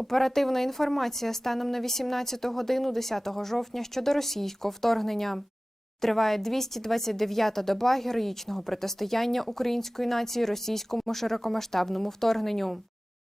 Оперативна інформація станом на 18 годину 10 жовтня щодо російського вторгнення. Триває 229-та доба героїчного протистояння української нації російському широкомасштабному вторгненню.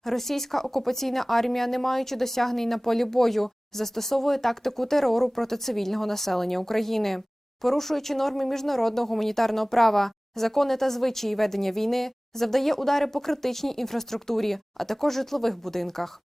Російська окупаційна армія, не маючи досягнень на полі бою, застосовує тактику терору проти цивільного населення України, порушуючи норми міжнародного гуманітарного права, закони та звичаї ведення війни, завдає удари по критичній інфраструктурі, а також житлових будинках.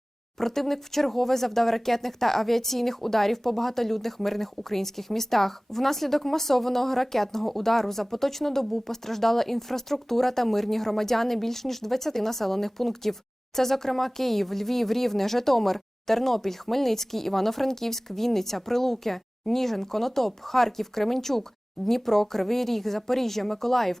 Противник вчергове завдав ракетних та авіаційних ударів по багатолюдних мирних українських містах. Внаслідок масованого ракетного удару за поточну добу постраждала інфраструктура та мирні громадяни більш ніж 20 населених пунктів. Це, зокрема, Київ, Львів, Рівне, Житомир, Тернопіль, Хмельницький, Івано-Франківськ, Вінниця, Прилуки, Ніжин, Конотоп, Харків, Кременчук, Дніпро, Кривий Ріг, Запоріжжя, Миколаїв,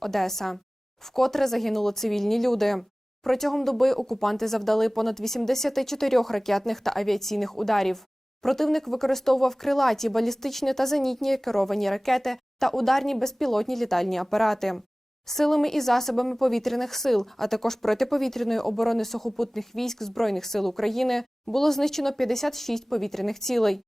Одеса. Вкотре загинули цивільні люди. Протягом доби окупанти завдали понад 84 ракетних та авіаційних ударів. Противник використовував крилаті, балістичні та зенітні керовані ракети та ударні безпілотні літальні апарати. Силами і засобами повітряних сил, а також протиповітряної оборони сухопутних військ Збройних сил України було знищено 56 повітряних цілей,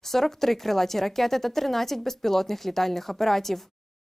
43 крилаті ракети та 13 безпілотних літальних апаратів.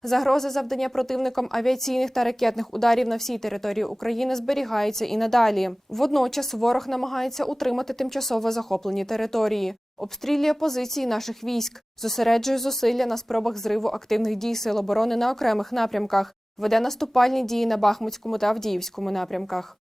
Загроза завдання противником авіаційних та ракетних ударів на всій території України зберігається і надалі. Водночас ворог намагається утримати тимчасово захоплені території, обстрілює позиції наших військ, зосереджує зусилля на спробах зриву активних дій сил оборони на окремих напрямках, веде наступальні дії на Бахмутському та Авдіївському напрямках.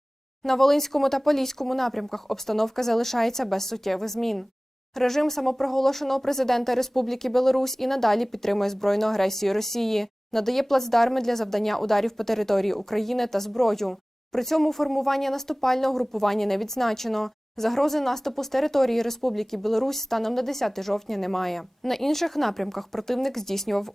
На Волинському та Поліському напрямках обстановка залишається без суттєвих змін. Режим самопроголошеного президента Республіки Білорусь і надалі підтримує збройну агресію Росії, надає плацдарми для завдання ударів по території України та зброю. При цьому формування наступального групування не відзначено. Загрози наступу з території Республіки Білорусь станом на 10 жовтня немає. На інших напрямках противник здійснював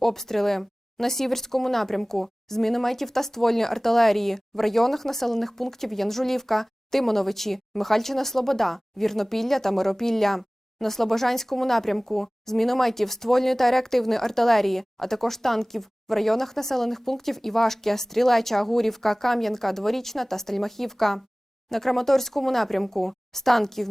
обстріли. На сіверському напрямку з мінометів та ствольної артилерії в районах населених пунктів Янжулівка, Тимоновичі, Михальчина Слобода, Вірнопілля та Миропілля. На Слобожанському напрямку з мінометів ствольної та реактивної артилерії, а також танків в районах населених пунктів Івашки, Стрілеча, Гурівка, Кам'янка, Дворічна та Стельмахівка. На Краматорському напрямку з танків,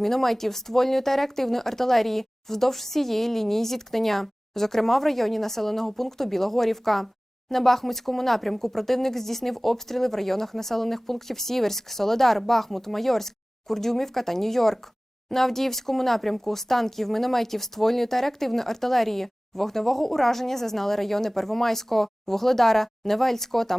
мінометів, ствольної та реактивної артилерії вздовж всієї лінії зіткнення, зокрема в районі населеного пункту Білогорівка. На Бахмутському напрямку противник здійснив обстріли в районах населених пунктів Сіверськ, Соледар, Бахмут, Майорськ, Курдюмівка та Нью-Йорк. На Авдіївському напрямку з танків, мінометів, ствольної та реактивної артилерії вогневого ураження зазнали райони Первомайського, Вугледара, Невельського та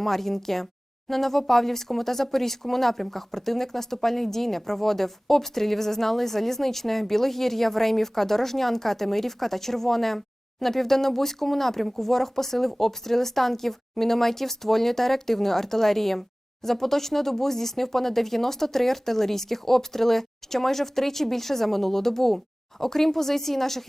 Мар'їнки. На Новопавлівському та Запорізькому напрямках противник наступальних дій не проводив. Обстрілів зазнали Залізничне, Білогір'я, Времівка, Дорожнянка, Тимирівка та Червоне. На південнобузькому напрямку ворог посилив обстріли з танків, мінометів, ствольної та реактивної артилерії. За поточну добу здійснив понад 93 артилерійських обстріли, що майже втричі більше за минулу добу. Окрім позицій наших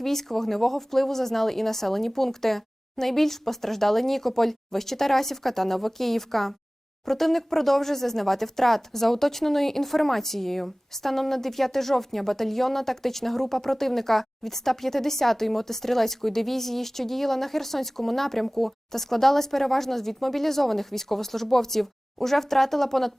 військ, вогневого впливу зазнали і населені пункти. Найбільш постраждали Нікополь, Вищетарасівка та Новокиївка. Противник продовжує зазнавати втрат. За уточненою інформацією, станом на 9 жовтня батальйонна тактична група противника від 150-ї мотострілецької дивізії, що діяла на Херсонському напрямку та складалась переважно з відмобілізованих військовослужбовців, уже втратила понад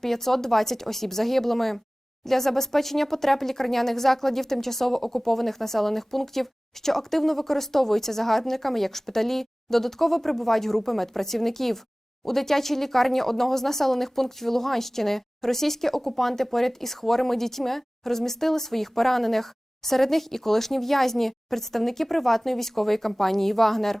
520 осіб загиблими. Для забезпечення потреб лікарняних закладів тимчасово окупованих населених пунктів, що активно використовуються загарбниками як шпиталі, додатково прибувають групи медпрацівників. У дитячій лікарні одного з населених пунктів Луганщини російські окупанти поряд із хворими дітьми розмістили своїх поранених. Серед них і колишні в'язні, представники приватної військової компанії Вагнер.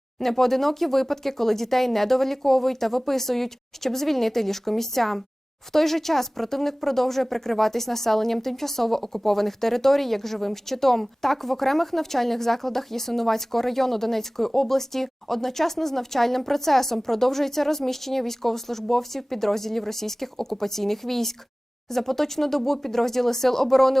Непоодинокі випадки, коли дітей не довиліковують та виписують, щоб звільнити ліжкомісця. В той же час противник продовжує прикриватись населенням тимчасово окупованих територій як живим щитом. Так, в окремих навчальних закладах Ясинуватського району Донецької області одночасно з навчальним процесом продовжується розміщення військовослужбовців підрозділів російських окупаційних військ. За поточну добу підрозділи Сил оборони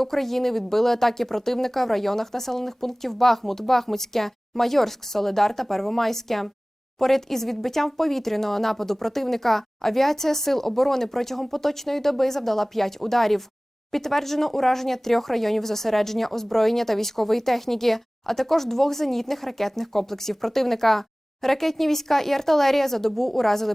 України відбили атаки противника в районах населених пунктів Бахмут, Бахмутське, Майорськ, Соледар та Первомайське. Поряд із відбиттям повітряного нападу противника авіація Сил оборони протягом поточної доби завдала 5 ударів. Підтверджено ураження трьох районів зосередження озброєння та військової техніки, а також двох зенітних ракетних комплексів противника. Ракетні війська і артилерія за добу уразили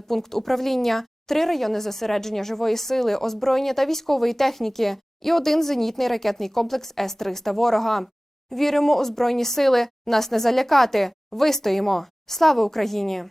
пункт управління, три райони зосередження живої сили, озброєння та військової техніки і один зенітний ракетний комплекс С-300 ворога. Віримо у збройні сили. Нас не залякати. Вистоїмо. Слава Україні!